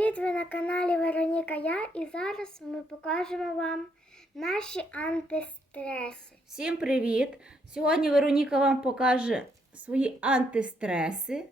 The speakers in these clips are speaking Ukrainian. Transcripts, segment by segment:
Привіт! Ви на каналі Вероніка Я і зараз ми покажемо вам наші антистреси. Всім привіт! Сьогодні Вероніка вам покаже свої антистреси.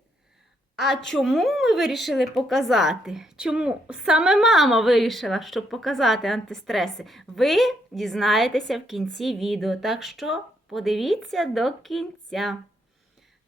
А чому ми вирішили показати? Чому саме мама вирішила, щоб показати антистреси? Ви дізнаєтеся в кінці відео. Так що подивіться до кінця.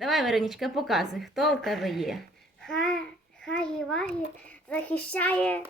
Давай, Веронічка, показуй, хто в тебе є. Ха- Хагі Вагі захищає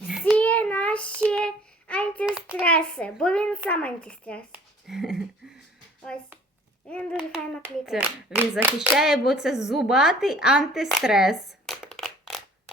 всі наші антистреси, бо він сам антистрес. Ось. Він дуже файно клікає. Він захищає, бо це зубатий антистрес.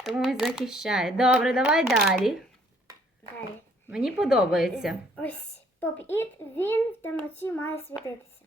Тому і захищає. Добре, давай далі. Далі. Мені подобається. Ось поп-іт, він в темноті має світитися.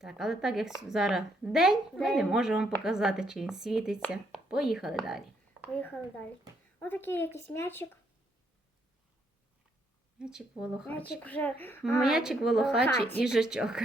Так, але так як зараз день, ми не можемо вам показати, чи він світиться. Поїхали далі. Поїхали далі. Отакий якийсь м'ячик. М'ячик волохач. М'ячик вже. М'ячик волохачий волохач. і жачок.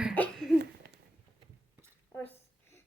Ось.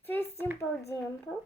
Це Simple Dimple.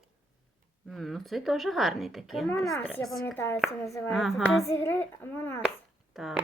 М, Ну, це теж гарний такий Амонас, я антистрес. пам'ятаю, це називається. Ага. Це з ігри Амонас. Так.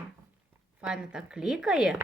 Файно так клікає.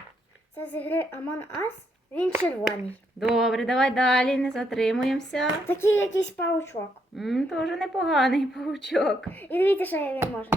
Це з ігри Among Us. Він червоний. Добре, давай далі, не затримуємося. Такий якийсь паучок. М, Теж непоганий паучок. І дивіться, що він може.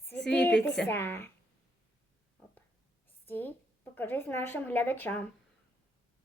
Світиться. Світитися. Оп. Стій, покажись нашим глядачам.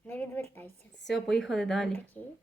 Не відвертайся. Все, поїхали далі. Такий.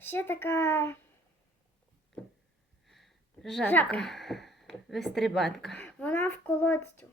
Ще така Жабка. Жабка. Вистрибатка. Вона в колодцю.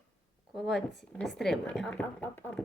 Колодці вистрибує. Оп-оп-оп-оп.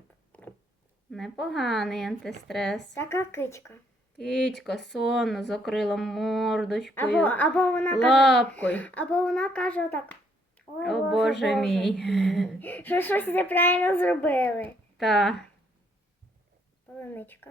Непоганий антистрес. Така кичка. Кітька сонно закрила мордочкою, Або, або вона каже, лапкою. або вона каже отак. Ой, О, Боже мій. Що щось неправильно зробили. Та. Полуничка.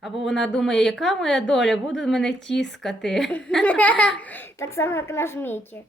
Або вона думає, яка моя доля, будуть мене тіскати. Так само, як наш Мікі.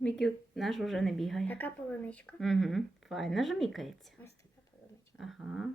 Мікі наш уже не бігає. Така полуничка. Угу. Файно жмікається. Ось така полуничка. Ага.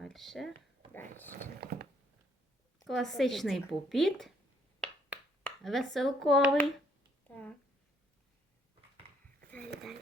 Далі. Далі. Класичний пупіт. Веселковий. Так. Далі, далі.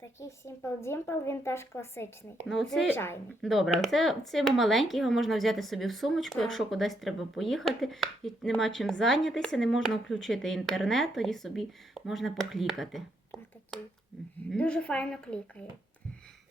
Такий Simple Dimple, він теж класичний. Ну, Звичайний. Добре, це, це маленький, його можна взяти собі в сумочку, Так. якщо кудись треба поїхати, і нема чим зайнятися, не можна включити інтернет, тоді собі можна поклікати. Отакий. Угу. Дуже файно клікає.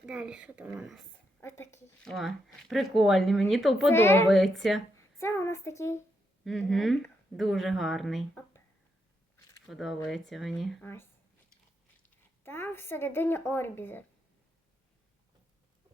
Далі, що там у нас? Отакий. О, прикольний, мені то подобається. Це у нас такий. Угу. Дуже гарний. Оп. Подобається мені. Ось. Там всередині орбізер.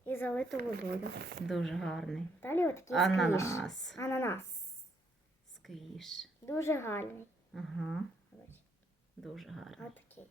І залито водою. Дуже гарний. Далі отакий сквіш. Ананас. Ананас. Сквіш. Дуже гарний. Ага, дуже гарний. Отакий.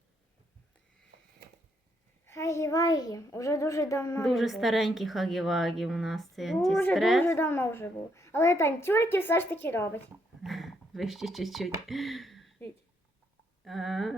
Хагі-вагі уже дуже давно. Дуже старенький хагі-вагі у нас цей був. Дуже, дуже давно вже був. Але танцюрки все ж таки робить. Вище чуть-чуть.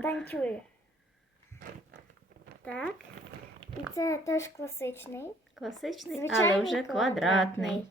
Танцює. Так. І це теж класичний. Класичний, Звичайний але вже квадратний.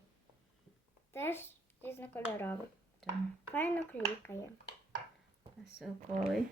Теж різнокольоровий. Так, Файно клікає. Веселковий.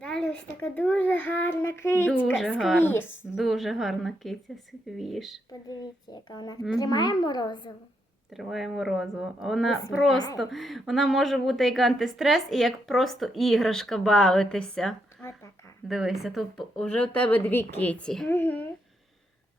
Далі ось така дуже гарна кицька. Дуже гарна. сквіш. Дуже гарна киця сквіш. Подивіться, яка вона. Мгм. Тримає морозиво. Тримає морозиво. Вона Посміхає. просто, вона може бути як антистрес і як просто іграшка бавитися. Отака. Дивися, тут вже у тебе дві киці. Угу.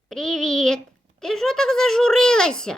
Привіт. Ти що так зажурилася?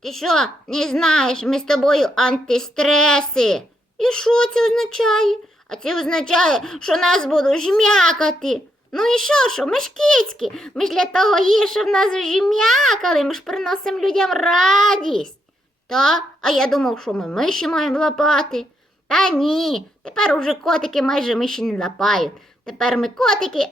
Ти що, не знаєш, ми з тобою антистреси. І що це означає? А це означає, що нас будуть жмякати. Ну і що, що, ми ж кицькі, ми ж для того є, щоб нас жмякали, ми ж приносимо людям радість. Та, а я думав, що ми миші маємо лапати. Та ні, тепер уже котики майже миші не лапають. Тепер ми котики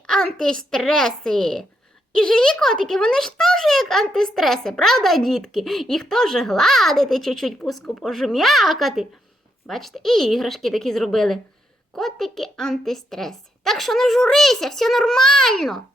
антистреси. І живі котики, вони ж теж як антистреси, правда, дітки? Їх теж гладити, чуть-чуть пуску пожмякати. Бачите, і іграшки такі зробили. Котики антистреси. Так що не журися, все нормально.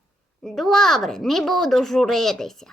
Добре, не буду журитися.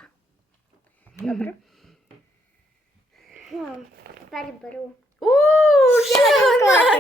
Добре. Ну, тепер беру. У, ще одна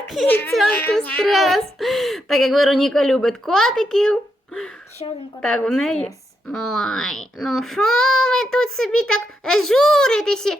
антистрес. Так як Вероніка любить котиків. Ще один кот. Так, в неї- Ой, ну що ви тут собі так журитеся?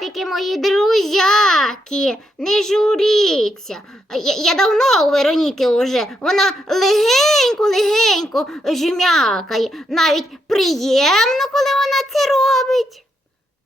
Котики мої друзяки, не журіться. Я, я давно у Вероніки вже. Вона легенько-легенько жмякає. Навіть приємно, коли вона це робить.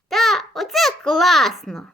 Та оце класно.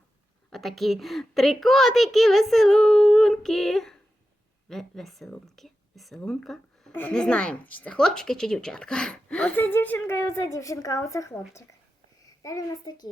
Отакі три котики, веселунки. Ве- веселунки? Веселунка? Не знаємо, чи це хлопчики чи дівчатка. Оце дівчинка і оце дівчинка, а оце хлопчик. Далі у нас такі.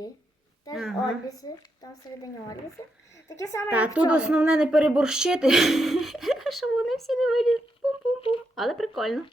Теж Ага. орбіси, там всередині орбіси. Такі самі, Та як в тут цьому. основне не переборщити, щоб вони всі не вилізли. Пум-пум-пум. Але прикольно.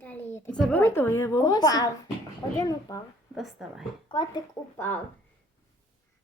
Далі є такі. Забери Ой, твоє волосся. Упав. Один упав. Доставай. Котик упав.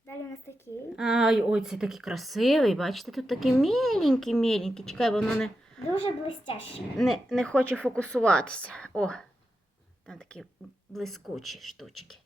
Далі у нас такі. Ай, ой, це такий красивий. Бачите, тут такий міленький, міленький. Чекай, воно не, Дуже блистящі. не, не хоче фокусуватися. О, там такі блискучі штучки.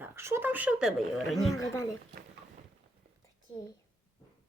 Так, що там ще в тебе є, Вероніка? Далі. Такі.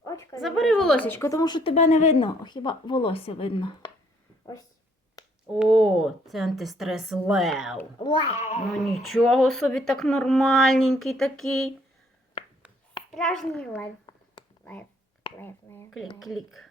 Очко. Забери волосечко, тому що тебе не видно. Хіба волосся видно? Ось. О, це антистрес лев. Ну нічого собі так нормальненький такий. Справжній лев. Лев. Лев, лев. Клік-клік.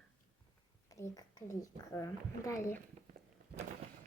Клік, клік. Далі.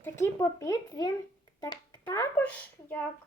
Такий попіт, він так, також як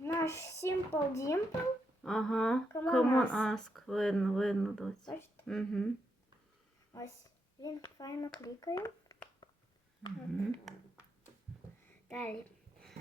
наш Simple Dimple. Ага. Come on, Come on, ask. ask. Видно, видно, доці. Угу. Ось. Він файно клікає. Угу. Далі.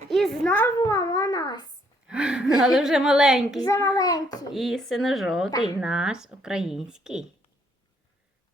І знову Us. Але вже маленький. Вже маленький. І синьо-жовтий наш український.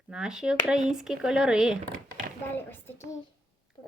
Наші українські кольори. Далі ось такий.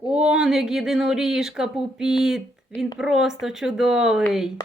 Коник єдиноріжка пупіт. Він просто чудовий.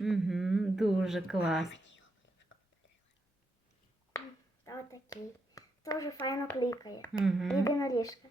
Угу, дуже класний. Та отакий. Теж файно клікає. Угу. Єдиноріжка.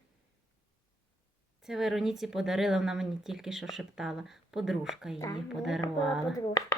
Це Вероніці подарила, вона мені тільки що шептала. Подружка її Так, подарувала. подружка.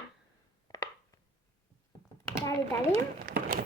Далі, далі.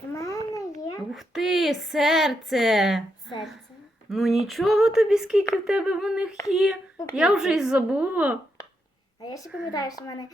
У мене є Ух ти, серце! серце. Ну нічого тобі, скільки в тебе в них є. Я вже й забула. А я ще пам'ятаю, що в мене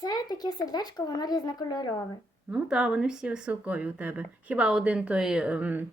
це таке сердечко, воно різнокольорове. Ну так, вони всі веселкові у тебе. Хіба один той ем,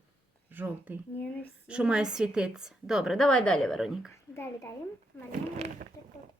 жовтий, Ні, не всі. що має світитися. Добре, давай далі, Вероніка. Далі, далі. Мене є.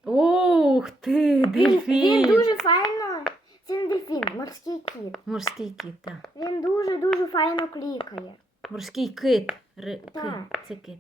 Ух ти, Він, дельфін! він дуже файно. Це не дельфін, морський кіт. Морський кіт, так. Він дуже-дуже файно клікає. Морський кит. Ри... Так. Кит. Це кит.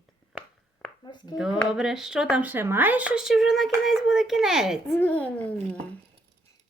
Морський. Добре, що там ще маєш, щось чи вже на кінець буде кінець? Ні, ні, ні.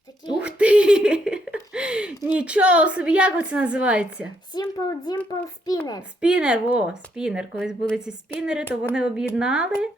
Такі Ух ти! Нічого собі, як оце називається? Simple Dimple Spinner. Спінер, о, спінер. Колись були ці спінери, то вони об'єднали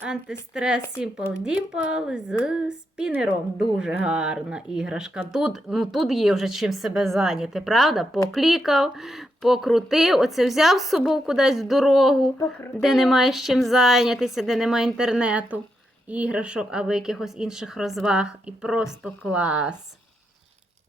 антистрес Simple Dimple з спінером. Дуже гарна іграшка. Тут, ну, тут є вже чим себе зайняти, правда? Поклікав, покрутив, оце взяв з собою кудись в дорогу, Покрутив. де немає з чим зайнятися, де немає інтернету, іграшок або якихось інших розваг. І просто клас.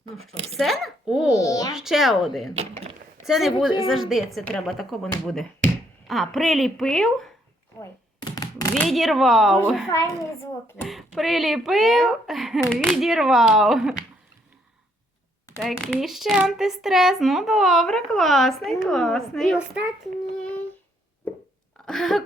Ну що, все? О, ще один. Це не буде завжди, це треба такого не буде. А, приліпив, Ой, відірвав. дуже файні звуки. Приліпив, відірвав. Такий ще антистрес. Ну добре, класний, І класний. останній.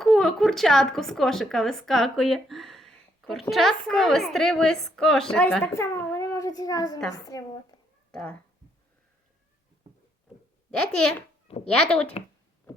Ку- Курчатку з кошика вискакує. Курчатко саме. вистрибує з Ось кошика. так само вони можуть і разом Так. стрибувати. Так. Де ти? Я тут.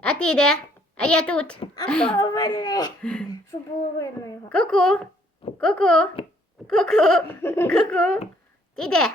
А ти де? А я тут. А поверни, щоб було видно його. Ку-ку. Ку-ку. Ку-ку. Ку-ку. Ти де?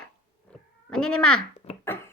Мене нема.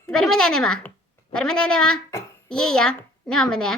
Тепер мене нема. Тепер мене нема. Є я. Нема мене.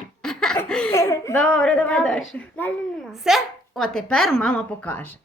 Добре, давай далі. Далі нема. Все, о, тепер мама покаже.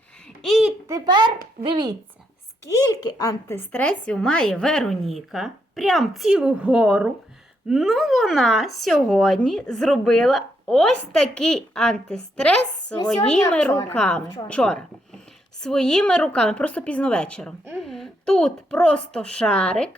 І тепер дивіться, скільки антистресів має Вероніка, прям цілу гору. Ну, вона сьогодні зробила ось такий антистрес своїми вчора. руками. Вчора. Вчора. Своїми руками, просто пізно вечором. Угу. Тут просто шарик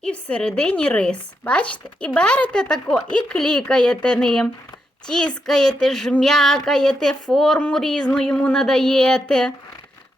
і всередині рис. Бачите? І берете тако і клікаєте ним. Тіскаєте, жмякаєте, форму різну йому надаєте.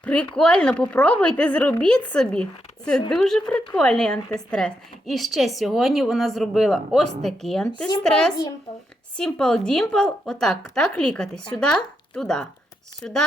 Прикольно, попробуйте, зробіть собі. Це дуже прикольний антистрес. І ще сьогодні вона зробила ось такий антистрес. Simple Dimple. Simple Dimple. Отак, так клікати. Сюди, туди, сюди,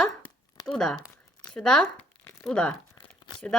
туди, сюди, туди, сюди,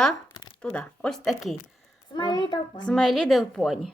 туди. Ось такий. З My Little Pony.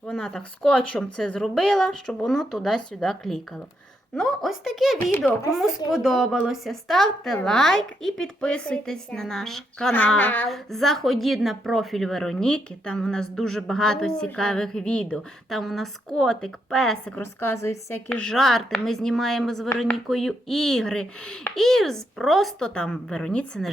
Вона так скотчем це зробила, щоб воно туди-сюди клікало. Ну, ось таке відео. Кому сподобалося, ставте лайк і підписуйтесь на наш канал. Заходіть на профіль Вероніки, там у нас дуже багато цікавих відео. Там у нас котик, песик розказує всякі жарти. Ми знімаємо з Веронікою ігри. І просто там Вероніцine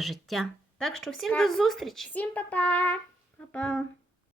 життя. Так що всім до зустрічі. Всім па-па! Па-па.